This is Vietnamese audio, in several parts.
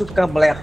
Suka Blade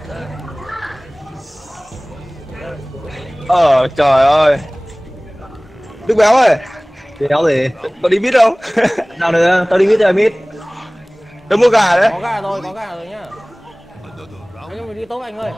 Ờ trời ơi. Đức béo ơi. Đéo gì? Có đi biết không? Nào nữa, tao đi biết rồi mít. Tôi mua gà đấy. Có gà rồi có gà rồi nhá. Anh mình đi tốt anh ơi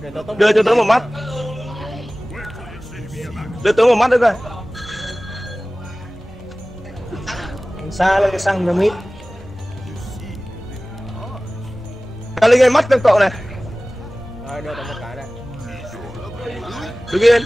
để tao Đưa cho tớ một mắt. Đưa tớ một mắt nữa coi. Xa lên cái xăng cho mít Cá linh ơi mắt cho cậu này rồi đưa tao một cái này Đứng yên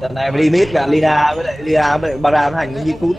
Trận này mới đi mít cả Lina với lại Lina với lại Bara nó hành như cút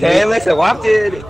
Thế mới sửa quáp chứ em uh.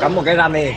Cắm một cái răn đi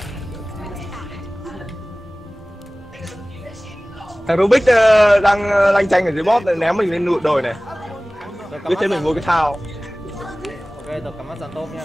Thằng Rubik ờ, đang ờ, lanh chanh ở dưới bóp ném mình lên nụ đồi này. Biết thế mình mua cái thao. Ok tôi cắm mắt dàn tôm nha.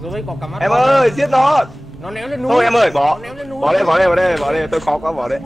Với có cắm mắt Em ơi giết nó! Nó néo lên núi. Thôi em ơi bỏ. Bỏ đây bỏ đây bỏ đây bỏ đây. Tôi khó quá bỏ đây.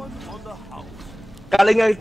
Cá linh ơi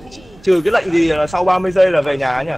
trừ cái lệnh gì là sau 30 giây là về nhà nhỉ?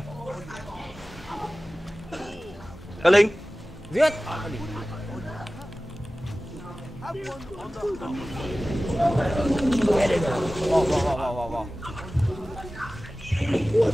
Cá linh. Giết bỏ bỏ bỏ bỏ bỏ bỏ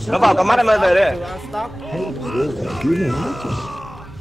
Nó vào cắm mắt em ơi về unstock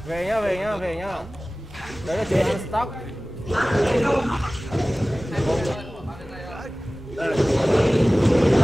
về nhá về nhá về nhá. Đấy là trừ unstock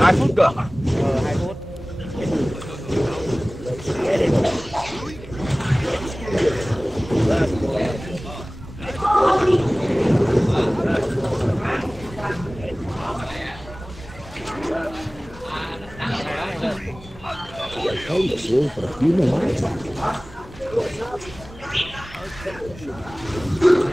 hai phút cơ. ờ hai phút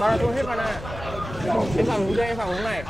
Mana tuh hit mana? Em vào hướng đây, em vào hướng này.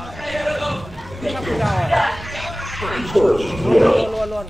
Em vào nào rồi? Luôn luôn luôn.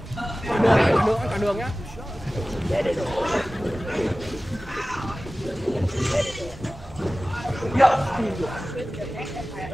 Đường, cả đường nhá.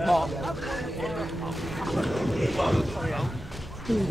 Bỏ. Không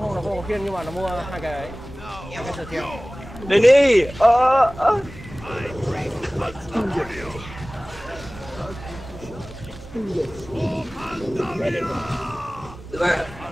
không nó không có khiên nhưng mà nó mua hai cái ấy. Hai cái sờ khiên. Đến đi Ờ ờ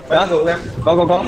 Đó, thuộc em Có, có, có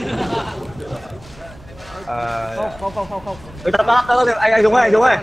À, Không không không không không. Tao, tao, tao, anh, anh Dũng ơi, anh Dũng ơi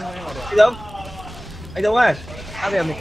Anh Dũng Anh Dũng ơi Tao tìm mình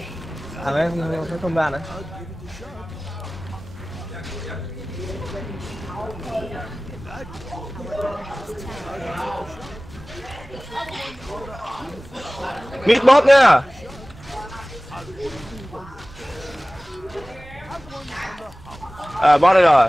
À, Thằng ấy không không bàn đấy. Mid bot nha À bot đây rồi.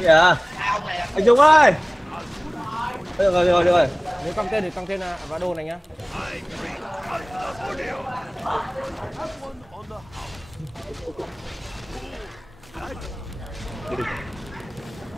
Dạ Anh Dũng ơi. Được rồi, được rồi, được rồi. Nếu căng tên thì căng tên à, và đồ này nhá.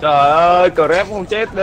Trời ơi crep không chết đi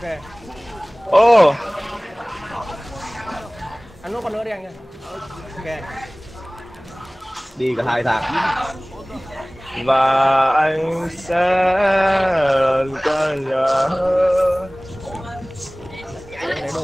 Ok. Ô Ăn nốt con nữa đi anh ơi. Ok. Đi cả hai thằng và anh sẽ có nhớ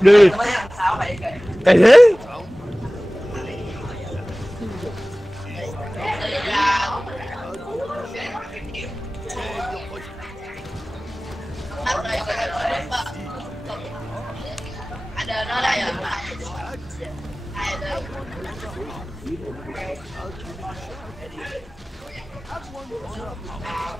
Đi. Cái thế?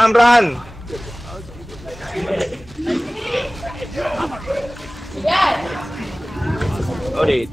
Tham ran Ở đi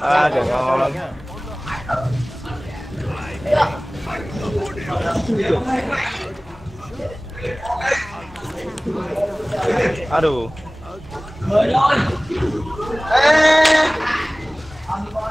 À trời ngon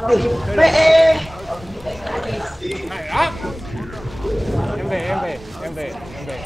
Này đó Em về em về em về em về.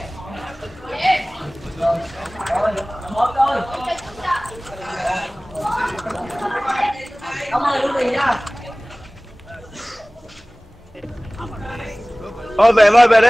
Thôi về em ơi về đi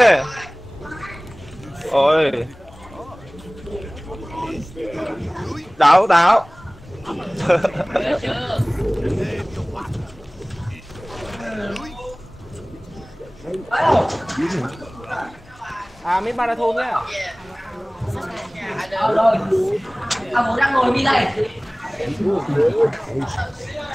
Ôi. Đảo đảo À mấy marathon nhá Ờ rồi Ông muốn đang ngồi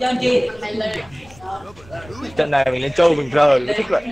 giờ chi Trận này mình lên châu mình nó thích vậy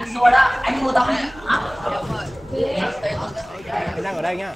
Anh mua tao? Em đang ở đây nhá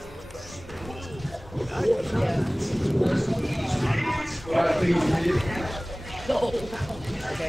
Ok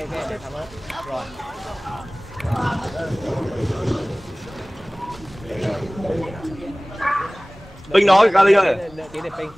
ok để thăm ơn Rồi Binh nói Kali ơi Đợi- để ping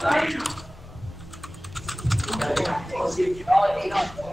Chơi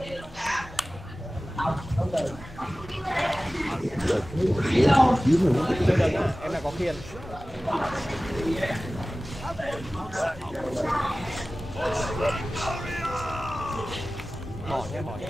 được Em là có khiên. Bỏ nhé bỏ nhé.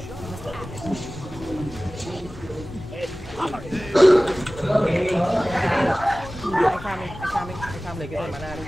Anh farm đi anh đi anh farm lấy cái tên mana đi.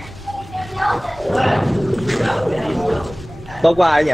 Tốt quá anh nhỉ?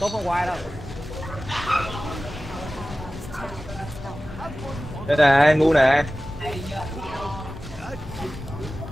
Tốt không có ai đâu đây này ngu nè.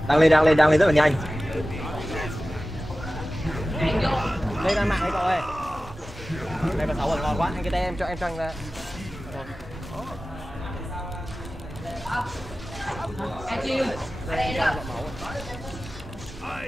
Đang lên đang lên đang lên rất là nhanh. Lên ăn mạng đấy cậu ơi. Này và sáu còn ngon quá. Anh cái tay em cho em cho anh ra Đây,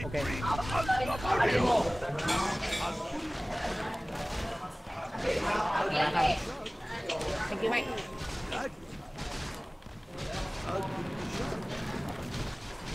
ok Thank you mate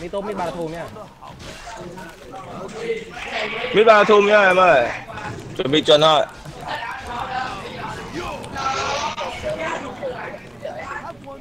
Mito, mid bà thùm nha. Biết ba thùm nha, em ơi. Chuẩn bị chuẩn rồi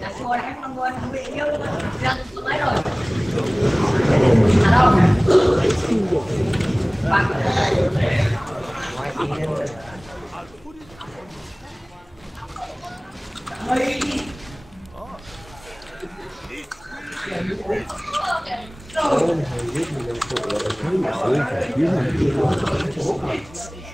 Đã xua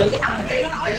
Giữ cái thằng cái nó nói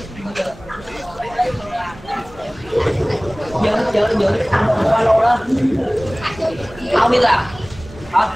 giữ giữ giữ cái thằng qua lô đó không biết là đó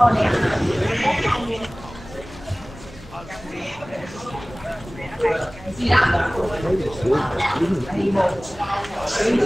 Hả? đẹp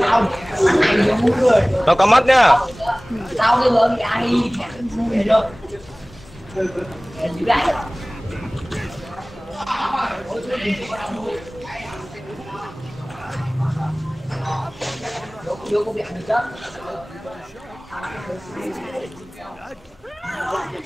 sau nó có mắt nhá sau cái bơm dạ đi về được giữ lại vô công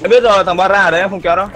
em biết rồi thằng ba ra ở đấy em không kéo đâu.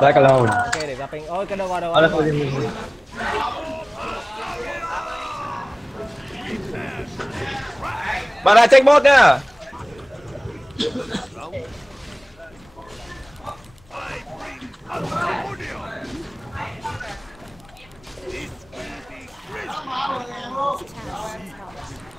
Đấy cả lâu. ok để ra ping. Ôi cái đâu vào đâu vào ba ra check bot nhá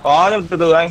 có nhưng từ từ anh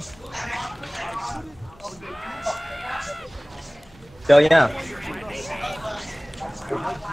Chơi nha.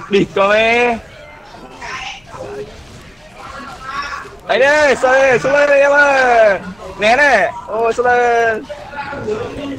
đi coi đấy đi xuống đây xuống đây em ơi. Né này ôi xuống lên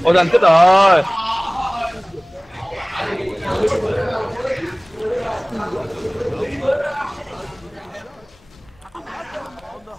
ôi dần tiếp rồi.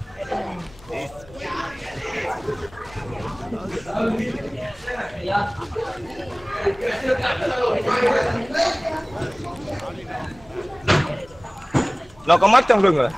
nó có mắt trong rừng rồi.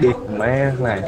Địt mẹ này.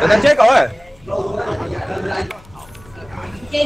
Để ta chết rồi chi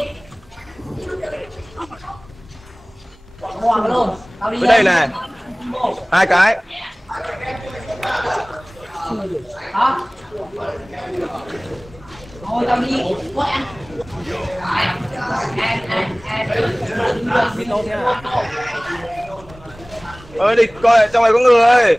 Hoàng luôn tao đi Bên đây này. hai cái. Đó thôi tao đi. Có ăn ăn ăn ơi đi coi trong này có người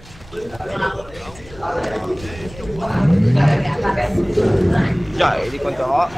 chạy đi con chó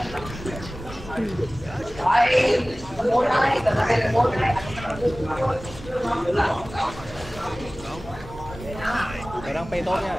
Đấy, đang pay tốt nha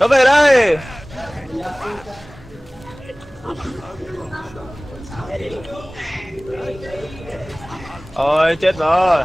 nó về đây ôi chết rồi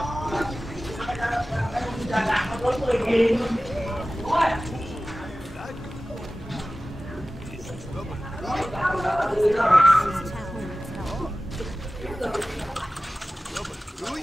Thank you. Thôi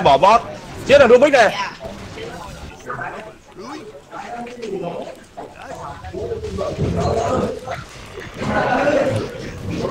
bỏ bot Giết thằng Rubik này.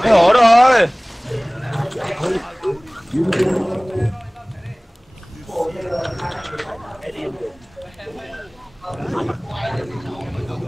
Cái hổ rồi.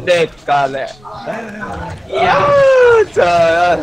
Đẹp cả lẹ yeah, Trời ơi.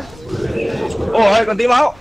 Ôi còn tí máu.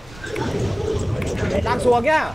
Đang xuống nhá.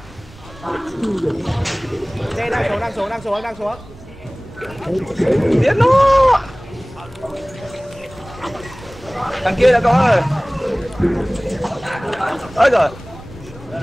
Đây đang xuống đang xuống đang xuống đang xuống. Giết nó Thằng kia đã có rồi. Ơi rồi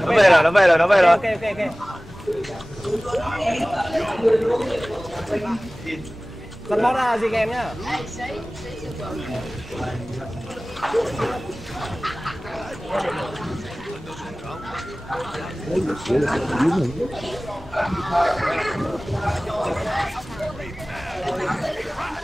Nó về rồi, nó về rồi, nó về rồi. ok ok ok Dần bót ra là gì game nhá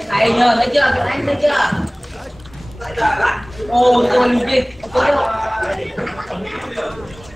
Này nhờ, thấy chưa? Cái anh thấy chưa? Ồ, tôi đi đi. Tôi đâu?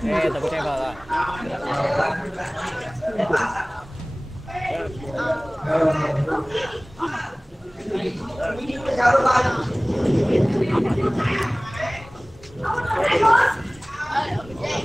Ê, tao có che vào rồi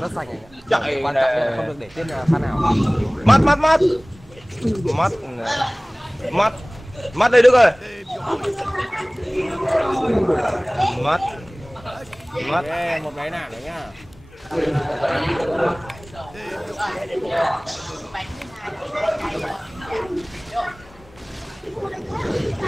rất sạch ạ Chạy quan trọng là này. không được để tên pha nào. Mắt, mắt, mắt. Mắt này. Mắt. Mắt đây Đức ơi. Mắt. Mắt. Một cái nản nữa nhá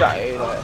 chạy rồi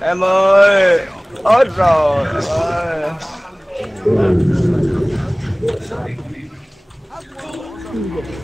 em ơi ớt rồi. Ơi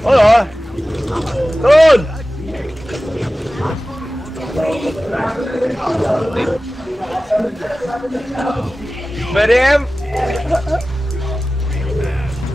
ôi rồi luôn về đi em.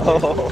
Oh.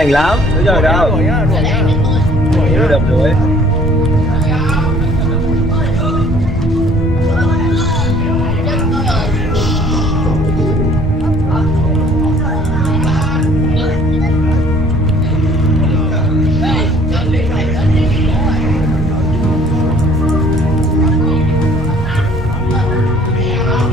Cảnh lắm, bây giờ đâu đuổi đuổi đuổi được rồi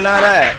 mana đây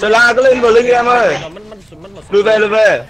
Sơn La cứ lên vào lưng em ơi? Nó Lùi về lùi về.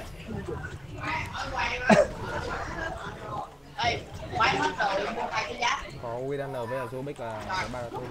Có Widan với là là là tôi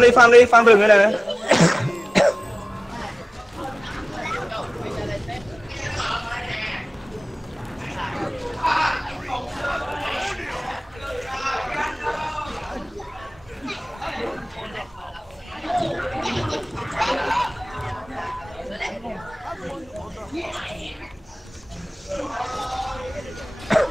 đi Phan đi Phan rừng cái này.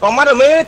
Con mắt ở mít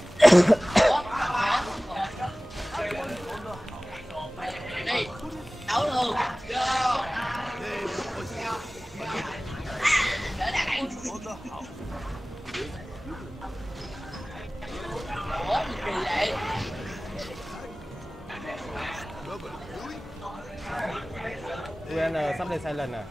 Widan sắp lên sai lần à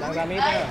đang ra mít nhá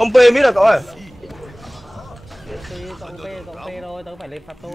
Ông P mít là cậu ơi Cậu P cậu P thôi tớ phải lên phạt tô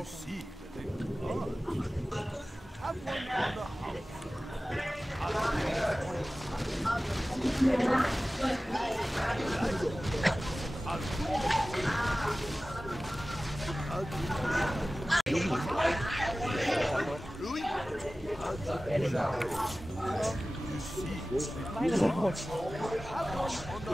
Vãi cả một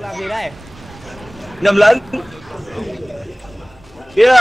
làm gì đây? nhầm lẫn. Kia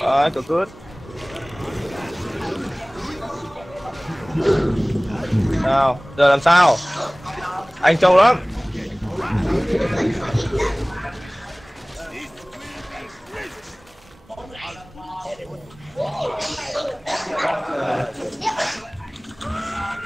à, cửa cướp nào giờ làm sao? Anh trâu lắm.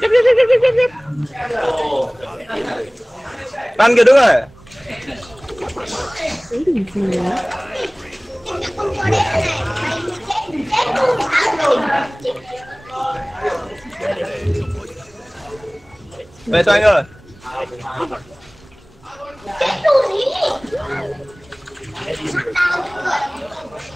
Yep, yep, yep, yep, yep, yep. Bắn kia đứng rồi Về cho anh ơi.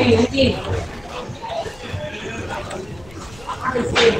Gì cái gì? Ăn được gì?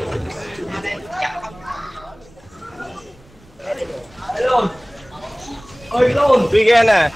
ơi luôn Weekend nè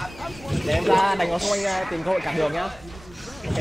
để em ra đánh nó xung quanh ờ, tìm cơ hội cản đường nhá ok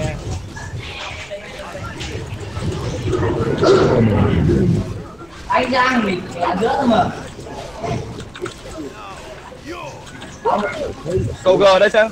Anh Giang mình là nữa thôi mà. Câu G đấy xem?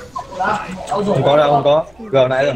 Không có đâu không có gờ nãy rồi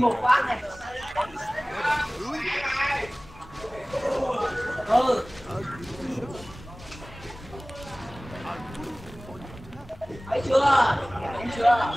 Thấy chưa? Thấy chưa?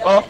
Ờ.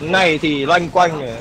Này thì loanh quanh rồi.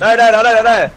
Đây đây đó đây đó đây.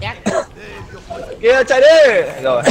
Dạ. Kia chạy đi. Rồi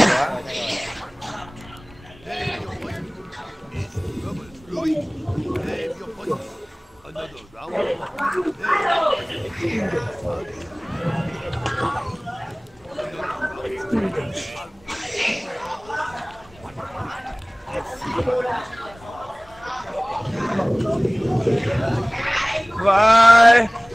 Vai.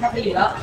Cái đi rồi đó.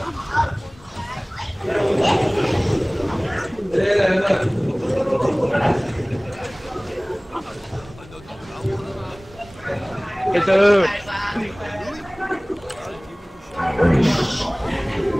Từ từ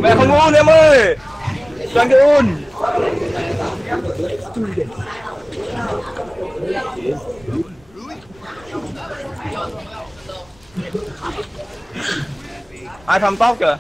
Mẹ không un em ơi Toàn cái ôn Ai thăm tóc kìa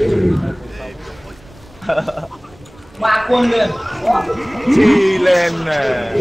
Thank you. Ba quân liền. Chi lên nè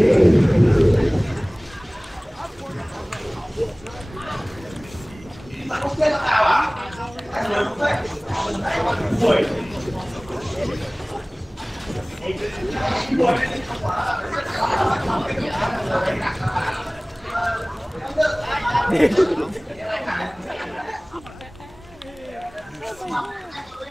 Hai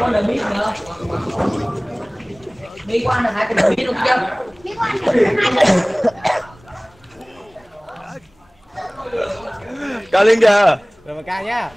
quân là biết nữa. Đi qua là hai là biết luôn chưa? Biết qua Cao lên kìa rồi mà ca nhá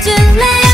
that you